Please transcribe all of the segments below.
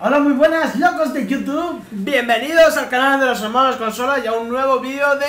Hola, muy buenas, locos de YouTube. Bienvenidos al canal de los hermanos consola y a un nuevo vídeo de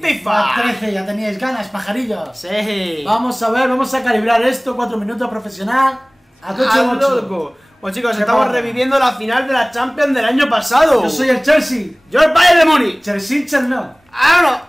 FIFA. 13, ya teníais ganas, pajarillos. Sí. Vamos a ver, vamos a calibrar esto, 4 minutos profesional. A Ah, coche. Pues chicos, estamos padre. reviviendo la final de la Champions del año pasado. Yo soy el Chelsea. Yo el Bayern de Múnich. Chelsea, Chelsea no. ¡Vámonos!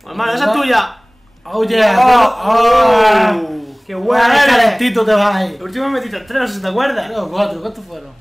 Pues, Hermano, esa es tuya. Oh yeah. Oh, oh. ¡Qué bueno Bueno, eres! calentito te vas ahí. El último me metiste tres, no sé si te acuerdas. Cuatro, ¿cuántos fueron?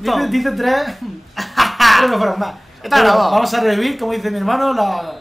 Dice, dice tres. Creo que fueron más. Está Bueno, grabado. vamos a revivir, como dice mi hermano, la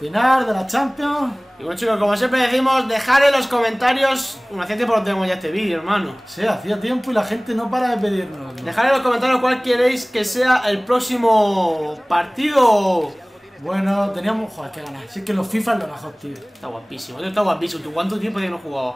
final de la Champions. Y bueno chicos, como siempre decimos, dejar en los comentarios... Bueno, hacía tiempo que no tenemos ya este vídeo, hermano. Sí, hacía tiempo y la gente no para de pedirnos. Dejar en los comentarios cuál queréis que sea el próximo partido. Bueno, teníamos. Joder, que ganar. Si es que los FIFA es lo mejor, tío. Está guapísimo, tío, está guapísimo. ¿Tú cuánto tiempo que no jugado?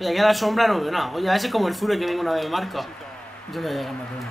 Oye, aquí a la sombra no veo nada. Oye, ese es como el Zure que vengo una vez me marca. Yo voy a llegar más de uno.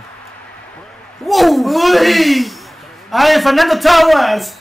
¡Wow! ¡Uy! ¡Ay, Fernando Towers!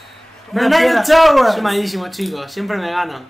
¡Fernando Towers! Soy malísimo, chicos. Siempre me ganan.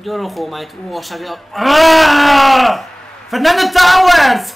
Yo no juego más. Uh, se ha quedado. ¡Ah! ¡Fernando Towers!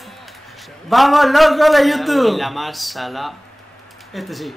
¡Vamos, loco de Y YouTube! la más sala. Este sí.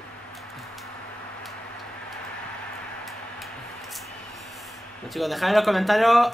Bueno, chicos, dejad en los comentarios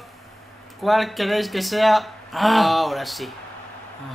cuál queréis que sea. Ah. Ahora sí.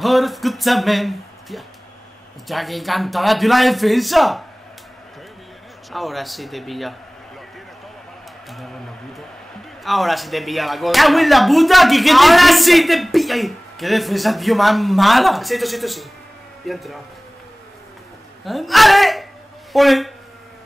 Ahora escúchame. Tía. Ya que cantada, tío, la defensa. Ahora sí te pilla. Ahora sí te pilla la cosa. ¡Cago en la puta! ¿Qué, qué Ahora defensa? sí te pilla ahí. ¡Qué defensa, tío, más mala! Sí, esto sí, esto sí. Y ha entrado. ¿Eh? ¡Ale! ¡Ole!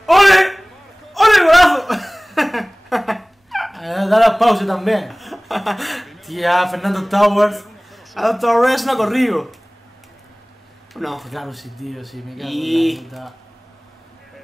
¡Ole! ¡Ole, golazo! Eh, da la pausa también. Tía, Fernando Towers. A Torres no corrido. No, Claro, sí, tío, sí, me cago Y- en la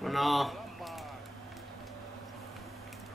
puta. no.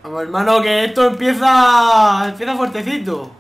Vamos, hermano, que esto empieza. Empieza fuertecito.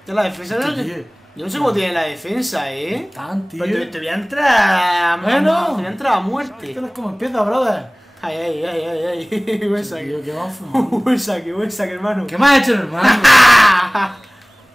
Esta es la defensa Tío, de... Yo no sé cómo tiene la defensa, eh. Tan, tío. Pero te, te voy a entrar. Bueno. Te voy a entrar a muerte. Esto no es como empieza, brother. Ay, ay, ay, ay, ay. Buen saque. Tío, fumando. Buen saque, buen saque, hermano. ¿Qué me has hecho, hermano? ¡Ah!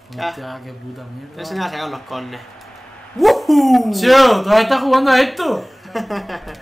Hostia, qué puta Te mierda. enseñas a sacar los cornes. ¡Woohoo! Tío, ¿todavía estás jugando a esto?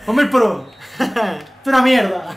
Ponme el pro. Esto es una mierda.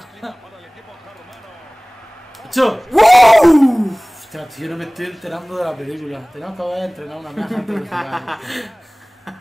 Cho. ¡Woo! Hostia, tío, no me estoy enterando de la película. Tenemos que haber entrenado una maja antes de jugar.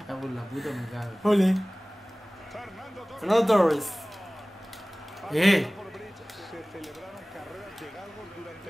Cago en la puta, me cago. Ole. Fernando Torres. Eh,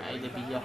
Ahí te pilló.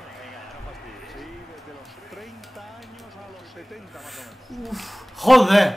joder.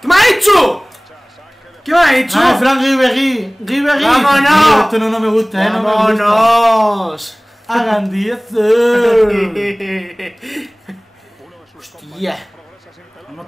¿Qué me has hecho? ¿Qué me has hecho? Ah, Frank Ribéry. Ribéry. ¡Vámonos! Esto no, no me gusta, eh, no me gusta. ¡Vámonos! Hagan 10. Hostia. Vamos.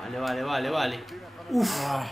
Vale, vale, vale, vale. Ah.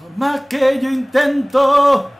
Por más que yo intento.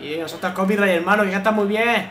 Y nosotros copyright, hermano, que ya está muy bien.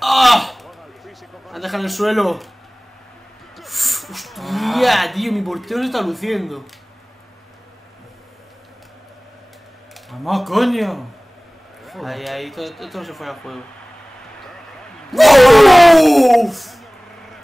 ¡Ah! Has dejado en el suelo. Hostia, tío, mi portero se está luciendo. Vamos, coño. Ahí, ahí, esto, esto no se fuera al juego.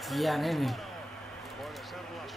Tía, nene.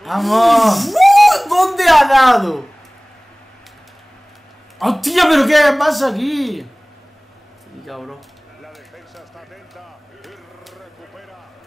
Vamos. ¿Dónde ha dado? ¡Hostia, pero qué pasa aquí! Y cabrón.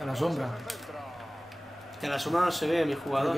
A la sombra. Que a la sombra no se ve mi jugador.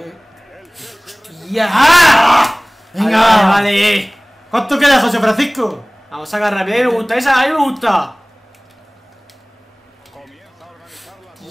¡Ya! ¡Ah! ¡Venga! Vale, vale. ¿Cuánto queda, José Francisco? Vamos a rápido. A mí me gusta esa, a mí me gusta.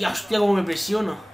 Hostia, cómo me presiono.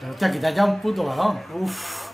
Pero hostia, quita ya un puto balón. Uf.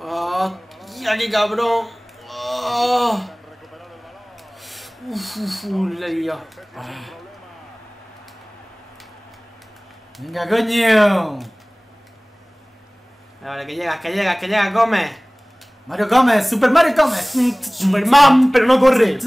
¡Hostia, qué cabrón! Ah. Uf, uf, uf, he liado. Venga, coño. Vale, que llegas, que llegas, que llegas, come. Mario Gómez, Super Mario Gómez. Superman, pero no corre.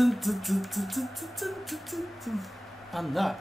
Anda.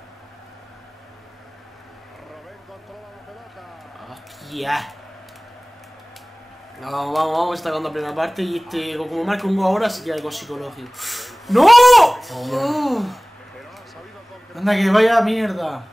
Hostia. Vamos, vamos, vamos, está acabando la primera parte y este, como marca un gol ahora, sí que algo psicológico. ¡No! Oh. Anda, que vaya mierda.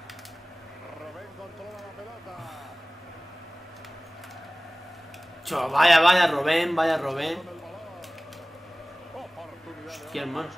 Cho, vaya, vaya, Robén, vaya, Robén. Hostia, hermano.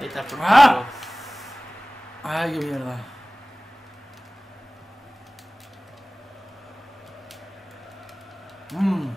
Ahí está ¡Ah! Ay, qué mierda. Mmm.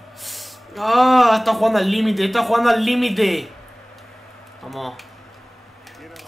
¡Ah! Está jugando al límite, está jugando al límite. Vamos.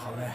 Joder.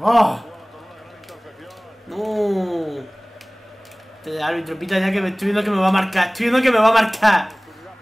¡Oh! No. Este árbitro, pita ya que me estoy viendo que me va a marcar. Estoy viendo que me va a marcar.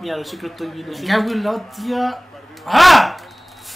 Mira, sí que lo estoy viendo. Me sí. cago en la hostia. ¡Ah!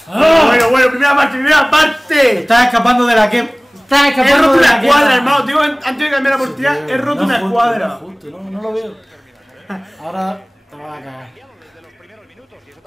Bueno, bueno, bueno, primera parte, primera parte. Estás escapando de la que. He roto una cuadra, hermano. Digo, antes de cambiar la portería, he roto una cuadra. Justo, no, no lo veo. Ahora te vas a cagar.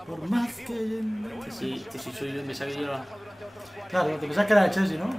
Por más que. Que sí, que sí, soy yo, me saqué yo la. Claro, te pensás que era de Chelsea, ¿no?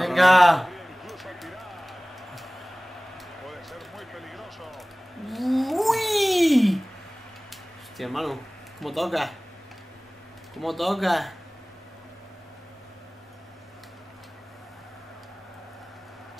Venga. ¡Uy! Hostia, hermano. ¿Cómo toca? ¿Cómo toca?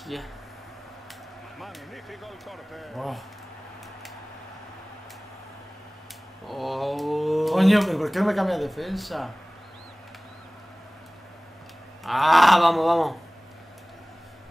Ya. Oh. Oh. Coño, pero ¿por qué no me cambia de defensa? Ah, vamos, vamos.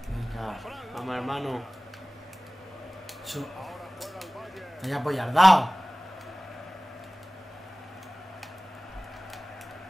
Venga. Vamos, hermano. Cho. Vaya apoyardado.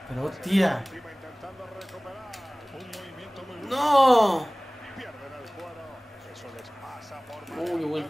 Pero hostia. ¡No! Uy, bueno.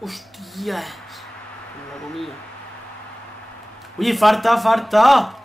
¡Hostia! Me la comida. Oye, falta, falta.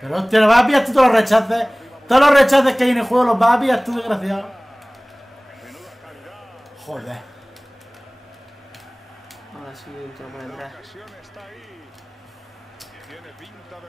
Pero hostia, lo vas a pillar tú todos los rechaces. Todos los rechaces que hay en el juego los vas a pillar tú, desgraciado. Joder. Ahora sí, entro por detrás.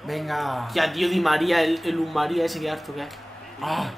Venga. Ya, tío, Di María, el, el Un María ese que harto que es. Ah.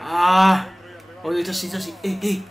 ¡Ah! Oye, esto sí, esto sí. ¡Eh, eh!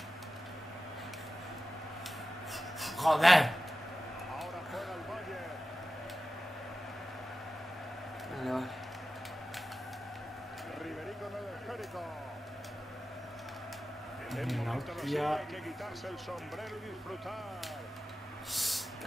Joder. Vale, vale. Venga, hostia.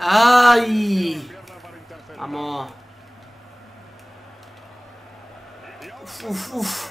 ¡Ay! Vamos. Uf, uf, uf.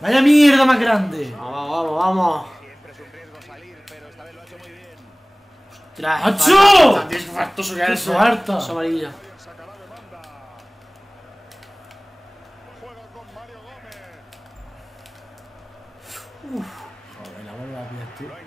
Vaya mierda más grande. Vamos, vamos, vamos. Ostras, ¡Achu! falta, Tío, es que fartoso que ¡Qué es eso. falta! Eso amarillo. Joder, la vuelve a pillar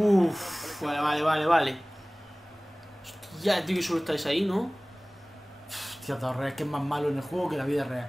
tú. Uf, vale, vale, vale, vale. Hostia, tío, que solo estáis ahí, ¿no? Hostia, Torres, es que es más malo en el juego que en la vida real.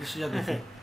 Eso ya te dice.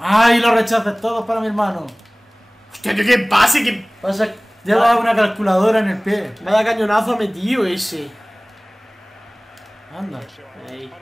¡Ay, los rechaces todos para mi hermano! Hostia, tío, qué pase, que Pasa que lleva una calculadora en el pie. vaya cañonazo ha metido ese. Anda. Ahí.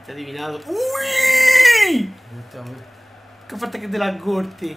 Está adivinado. ¡Uy! Güey. Qué falta que te la corte.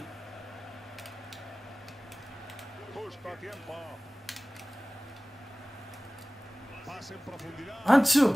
¡Ancho!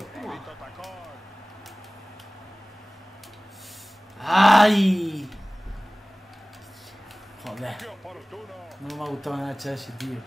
¡Ay! Joder. No me ha gustado nada Chelsea, tío.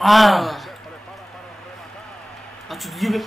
¡Ah! Macho, tío, que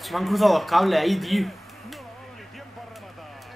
se me han cruzado los cables ahí, tío.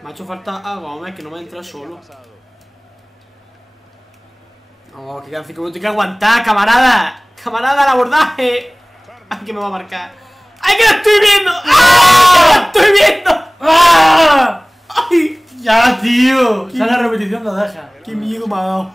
Me ha hecho falta algo, hombre, que no me entra solo. No, que quedan 5 minutos, hay que aguantar, camarada. Camarada, el abordaje. Ay, que me va a marcar. ¡Ay, que lo estoy viendo! ¡Ah! ¡Que lo estoy viendo! ¡Ah! ¡Ay! ¡Ya, tío! Ya la repetición lo deja. ¡Qué miedo me ha dado!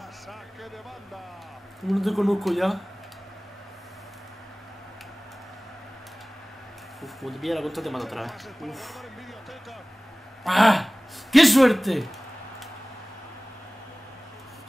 ¿Cómo no te conozco ya? Uf, como te pilla la contra te mato otra vez. ¡Qué suerte!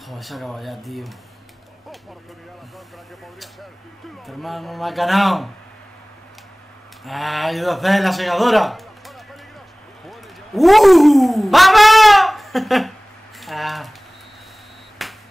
Joder, se ha acabado ya, tío. Tu hermano me ha ganado. ¡Ah! Ayuda a hacer la segadora. ¡Uh! ¡Vamos! Ah,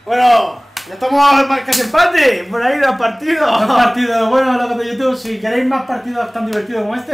Bueno, ya estamos en casi empate. Por ahí los partidos. dos partidos. Bueno, los de YouTube, si queréis más partidos tan divertidos como este,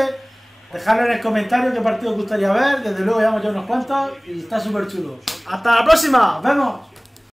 dejadlo en el comentario qué partido os gustaría ver. Desde luego, llevamos ya unos cuantos y está súper chulo. Hasta la próxima. ¡Nos vemos!